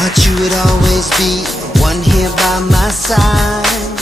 thought you would always be the one here by my side.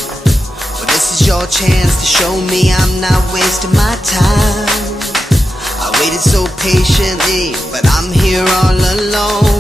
Well, this is your chance to show me I'm not wasting my time. I waited so patiently, but I'm here all alone.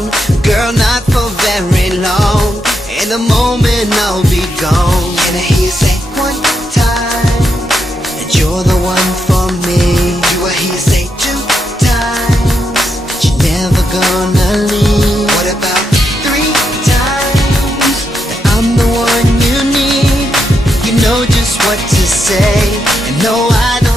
say, and no, I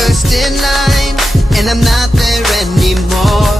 first in line And I'm not there anymore.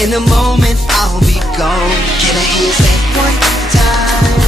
In a moment I'll be gone. Can I hear you say one time?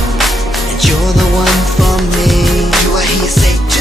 And you're the one for me. Do I hear you say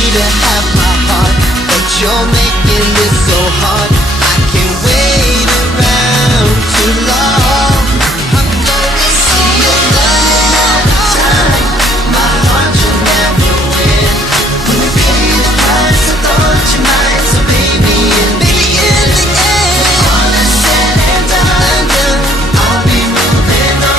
free to have my heart But you're making this so hard. I can't wait around too long.